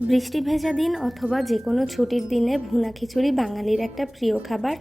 বৃষ্টি ভেজা দিন অথবা যে কোনো ছুটির দিনে ভুনা খিচুড়ি বাঙালির একটা প্রিয় খাবার।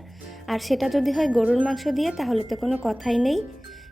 আর সেটা যদি হয় গরুর মাংস দিয়ে, তাহলে তো কোনো কথাই নেই।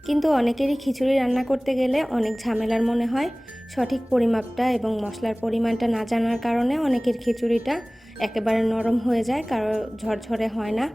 কিন্তু অনেকেরই খিচুড়ি রান্না করতে গেলে অনেক ঝামেলার মনে হয়। সঠিক পরিমাপটা এবং মশলার পরিমাণটা না জানার কারণে অনেকের খিচুড়িটা একেবারে নরম হয়ে যায়, কারও ঝরঝরে হয় না।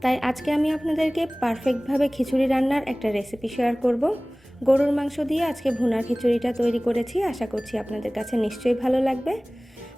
তাই আজকে আমি আপনাদেরকে পারফেক্টভাবে খিচুড়ি রান্নার একটা রেসিপি শেয়ার করব। গরুর মাংস দিয়ে আজকে ভুনার খিচুড়িটা তৈরি করেছি। আশা করছি আপনাদের কাছে নিশ্চয়ই ভালো লাগবে।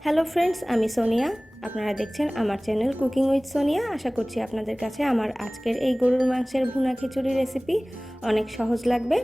হ্যালো ফ্রেন্ডস আমি সোনিয়া। আপনারা দেখছেন আমার চ্যানেল কুকিং উইথ সোনিয়া আশা করছি আপনাদের কাছে আমার আজকের এই গরুর মাংসের ভুনা খিচুড়ি রেসিপি অনেক সহজ লাগবে।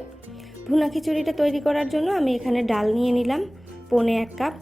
ভুনা খিচুড়িটা তৈরি করার জন্য আমি এখানে ডাল নিয়ে নিলাম, পনে এক কাপ।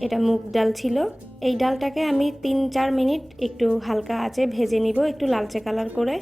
এটা মুগ ডাল ছিল। এই ডালটাকে আমি তিন চার মিনিট একটু হালকা আঁচে ভেজে নিব, একটু লালচে কালার করে।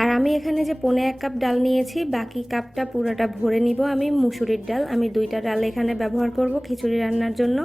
আর আমি এখানে যে পনে এক কাপ ডাল নিয়েছি, বাকি কাপটা পুরোটা ভরে নিব আমি মুসুরির ডাল। আমি দুইটা ডাল এখানে ব্যবহার করব খিচুড়ি রান্নার জন্য।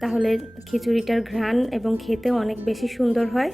তাহলে খিচুড়িটার ঘ্রাণ এবং খেতে অনেক বেশি সুন্দর হয়।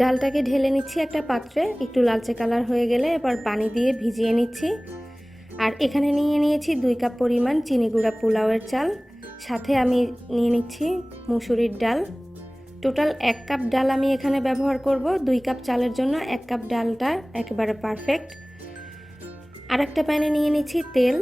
ডালটাকে ঢেলে নিচ্ছি একটা পাত্রে, একটু লালচে কালার হয়ে গেলে এবার পানি দিয়ে ভিজিয়ে নিচ্ছি। আর এখানে নিয়ে নিয়েছি দুই কাপ পরিমাণ চিনি গুঁড়া পোলাওয়ের চাল। সাথে আমি নিয়ে নিচ্ছি মুসুরির ডাল। টোটাল এক কাপ ডাল আমি এখানে ব্যবহার করব। দুই কাপ চালের জন্য এক কাপ ডালটা একেবারে পারফেক্ট আর একটা প্যানে নিয়ে নিচ্ছি তেল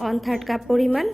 ওয়ান থার্ড কাপ পরিমাণ।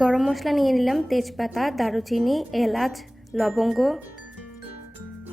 গরম মশলা নিয়ে নিলাম তেজপাতা, দারুচিনি, এলাচ, লবঙ্গ।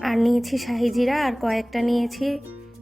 আর নিয়েছি শাহি জিরা, আর কয়েকটা নিয়েছি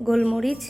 গোলমরিচ।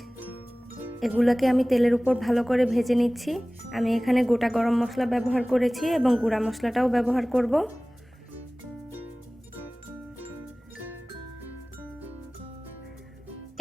এগুলোকে আমি তেলের উপর ভালো করে ভেজে নিচ্ছি। আমি এখানে গোটা গরম মশলা ব্যবহার করেছি এবং গুঁড়া মশলাটাও ব্যবহার করব।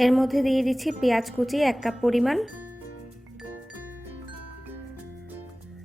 এর মধ্যে দিয়ে দিচ্ছি পেঁয়াজ কুচি এক কাপ পরিমাণ।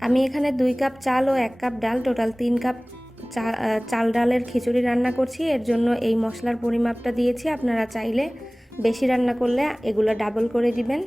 আমি এখানে দুই কাপ চাল ও এক কাপ ডাল, টোটাল তিন কাপ চাল ডালের খিচুড়ি রান্না করছি। এর জন্য এই মশলার পরিমাপটা দিয়েছি। আপনারা চাইলে বেশি রান্না করলে এগুলো ডাবল করে দিবেন।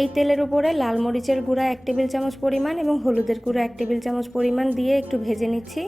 এই তেলের উপরে লাল মরিচের গুঁড়া এক টেবিল চামচ পরিমাণ এবং হলুদের গুঁড়া এক টেবিল চামচ পরিমাণ দিয়ে একটু ভেজে নিচ্ছি।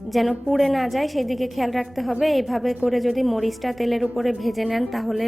যেন পুড়ে না যায় সেই দিকে খেয়াল রাখতে হবে। এইভাবে করে যদি মরিচটা তেলের উপরে ভেজে নেন, তাহলে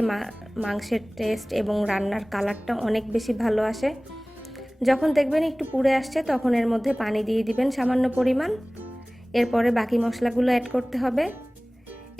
মাংসের টেস্ট এবং রান্নার কালারটা অনেক বেশি ভালো আসে। যখন দেখবেন একটু পুড়ে আসছে, তখন এর মধ্যে পানি দিয়ে দিবেন সামান্য পরিমাণ। এরপরে বাকি মশলাগুলো অ্যাড করতে হবে।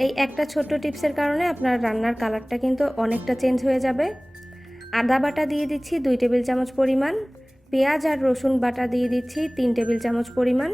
এই একটা ছোট্ট টিপসের কারণে আপনার রান্নার কালারটা কিন্তু অনেকটা চেঞ্জ হয়ে যাবে। আদা বাটা দিয়ে দিচ্ছি দুই টেবিল চামচ পরিমাণ। পেঁয়াজ আর রসুন বাটা দিয়ে দিচ্ছি তিন টেবিল চামচ পরিমাণ।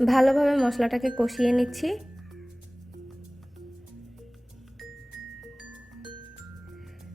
ভালোভাবে মশলাটাকে কষিয়ে নিচ্ছি।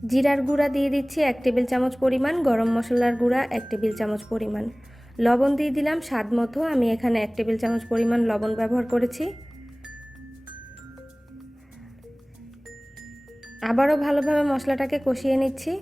জিরার গুঁড়া দিয়ে দিচ্ছি এক টেবিল চামচ পরিমাণ, গরম মশলার গুঁড়া এক টেবিল চামচ পরিমাণ। লবণ দিয়ে দিলাম স্বাদ মতো, আমি এখানে এক টেবিল চামচ পরিমাণ লবণ ব্যবহার করেছি। আবারও ভালোভাবে মশলাটাকে কষিয়ে নিচ্ছি।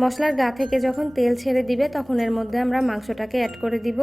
মশলার গা থেকে যখন তেল ছেড়ে দিবে, তখন এর মধ্যে আমরা মাংসটাকে অ্যাড করে দিব।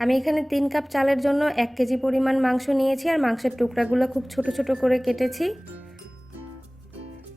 আমি এখানে তিন কাপ চালের জন্য এক কেজি পরিমাণ মাংস নিয়েছি আর মাংসের টুকরাগুলো খুব ছোট ছোট করে কেটেছি।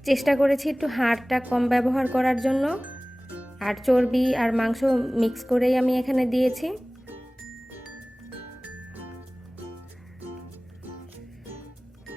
চেষ্টা করেছি একটু হাড়টা কম ব্যবহার করার জন্য। আর চর্বি আর মাংস মিক্স করেই আমি এখানে দিয়েছি।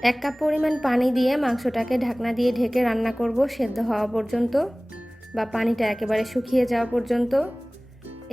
এক কাপ পরিমাণ পানি দিয়ে মাংসটাকে ঢাকনা দিয়ে ঢেকে রান্না করব সেদ্ধ হওয়া পর্যন্ত বা পানিটা একেবারে শুকিয়ে যাওয়া পর্যন্ত।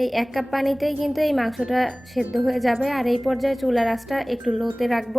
এই এক কাপ পানিতেই কিন্তু এই মাংসটা সেদ্ধ হয়ে যাবে। আর এই পর্যায়ে চুলার আঁচটা একটু লোতে রাখব।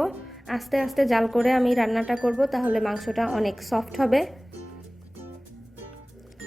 আস্তে আস্তে জাল করে আমি রান্নাটা করব, তাহলে মাংসটা অনেক সফট হবে।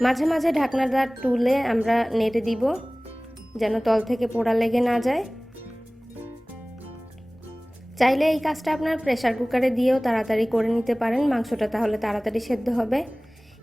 মাঝে মাঝে ঢাকনাটা তুলে আমরা নেড়ে দিব, যেন তল থেকে পোড়া লেগে না যায়। চাইলে এই কাজটা আপনার প্রেশার কুকারে দিয়েও তাড়াতাড়ি করে নিতে পারেন। মাংসটা তাহলে তাড়াতাড়ি সেদ্ধ হবে।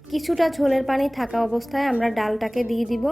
কিছুটা ঝোলের পানি থাকা অবস্থায় আমরা ডালটাকে দিয়ে দিব।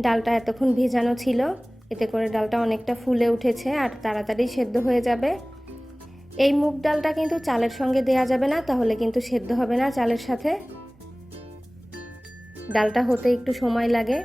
ডালটা এতক্ষণ ভেজানো ছিল, এতে করে ডালটা অনেকটা ফুলে উঠেছে আর তাড়াতাড়ি সেদ্ধ হয়ে যাবে। এই মুগ ডালটা কিন্তু চালের সঙ্গে দেয়া যাবে না, তাহলে কিন্তু সেদ্ধ হবে না চালের সাথে। ডালটা হতে একটু সময় লাগে।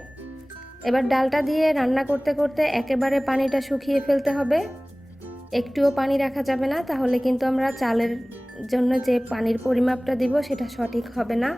এবার ডালটা দিয়ে রান্না করতে করতে একেবারে পানিটা শুকিয়ে ফেলতে হবে। একটুও পানি রাখা যাবে না, তাহলে কিন্তু আমরা চালের জন্য যে পানির পরিমাপটা দিব সেটা সঠিক হবে না।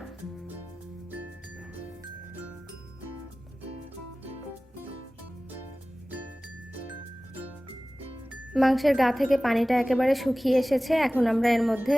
মাংসের গা থেকে পানিটা একেবারে শুকিয়ে এসেছে, এখন আমরা এর মধ্যে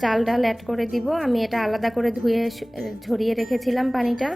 চাল ডাল অ্যাড করে দিব। আমি এটা আলাদা করে ধুয়ে ঝরিয়ে রেখেছিলাম পানিটা।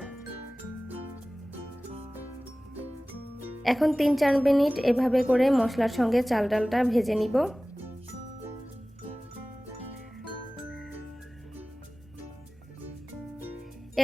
এখন তিন চার মিনিট এভাবে করে মশলার সঙ্গে চাল ডালটা ভেজে নিব।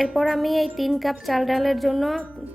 এরপর আমি এই তিন কাপ চাল ডালের জন্য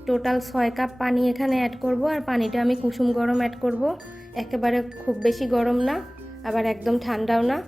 টোটাল ছয় কাপ পানি এখানে অ্যাড করব আর পানিটা আমি কুসুম গরম অ্যাড করব। একেবারে খুব বেশি গরম না, আবার একদম ঠান্ডাও না।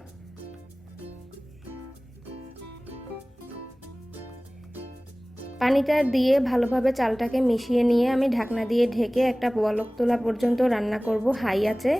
পানিটা দিয়ে ভালোভাবে চালটাকে মিশিয়ে নিয়ে আমি ঢাকনা দিয়ে ঢেকে একটা বলক তোলা পর্যন্ত রান্না করব, হাই আছে।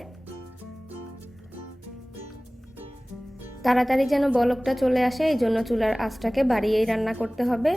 তাড়াতাড়ি যেন বলকটা চলে আসে, এই জন্য চুলার আঁচটাকে বাড়িয়েই রান্না করতে হবে।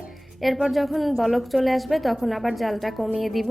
এরপর যখন বলক চলে আসবে, তখন আবার জালটা কমিয়ে দিব।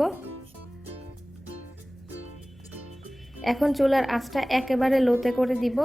এখন চুলার আঁচটা একেবারে লোতে করে দিব।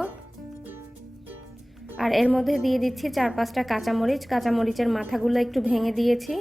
আর এর মধ্যে দিয়ে দিচ্ছি চার পাঁচটা কাঁচামরিচ। কাঁচামরিচের মাথাগুলো একটু ভেঙে দিয়েছি।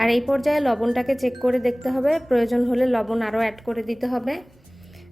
আর এই পর্যায়ে লবণটাকে চেক করে দেখতে হবে। প্রয়োজন হলে লবণ আরও অ্যাড করে দিতে হবে।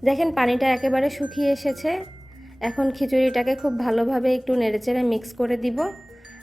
দেখেন, পানিটা একেবারে শুকিয়ে এসেছে। এখন খিচুড়িটাকে খুব ভালোভাবে একটু নেড়েচেড়ে মিক্স করে দিব।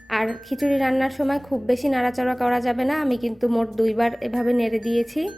আর খিচুড়ি রান্নার সময় খুব বেশি নাড়াচাড়া করা যাবে না, আমি কিন্তু মোট দুইবার এভাবে নেড়ে দিয়েছি।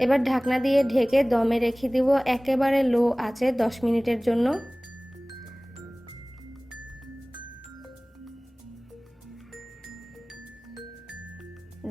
এবার ঢাকনা দিয়ে ঢেকে দমে রেখে দিব, একেবারে লো আছে দশ মিনিটের জন্য।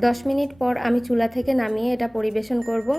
দশ মিনিট পর আমি চুলা থেকে নামিয়ে এটা পরিবেশন করব।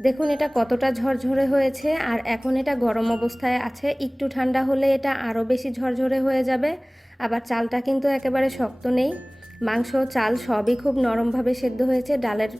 দেখুন এটা কতটা ঝরঝরে হয়েছে আর এখন এটা গরম অবস্থায় আছে। একটু ঠান্ডা হলে এটা আরও বেশি ঝরঝরে হয়ে যাবে। আবার চালটা কিন্তু একেবারে শক্ত নেই। মাংস, চাল সবই খুব নরমভাবে সেদ্ধ হয়েছে। ডালের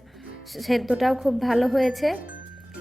সেদ্ধটাও খুব ভালো হয়েছে।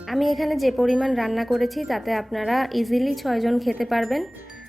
আমি এখানে যে পরিমাণ রান্না করেছি তাতে আপনারা ইজিলি ছয়জন খেতে পারবেন।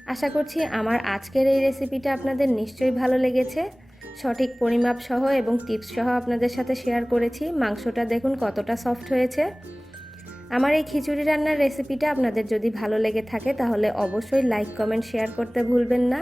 আশা করছি আমার আজকের এই রেসিপিটা আপনাদের নিশ্চয়ই ভালো লেগেছে। সঠিক পরিমাপ সহ এবং টিপস সহ আপনাদের সাথে শেয়ার করেছি। মাংসটা দেখুন কতটা সফট হয়েছে। আমার এই খিচুড়ি রান্নার রেসিপিটা আপনাদের যদি ভালো লেগে থাকে তাহলে অবশ্যই লাইক কমেন্ট শেয়ার করতে ভুলবেন না।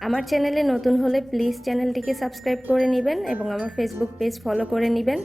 আমার চ্যানেলে নতুন হলে প্লিজ চ্যানেলটিকে সাবস্ক্রাইব করে নেবেন এবং আমার ফেসবুক পেজ ফলো করে নেবেন।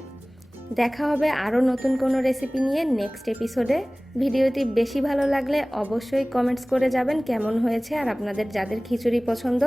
দেখা হবে আরও নতুন কোনো রেসিপি নিয়ে নেক্সট এপিসোডে ভিডিওটি বেশি ভালো লাগলে অবশ্যই কমেন্টস করে যাবেন কেমন হয়েছে আর আপনাদের যাদের খিচুড়ি পছন্দ,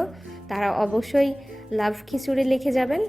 তারা অবশ্যই লাভ খিচুড়ি লিখে যাবেন।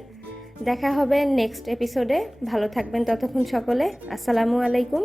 দেখা হবে নেক্সট এপিসোডে ভালো থাকবেন ততক্ষণ সকলে। আসসালামু আলাইকুম।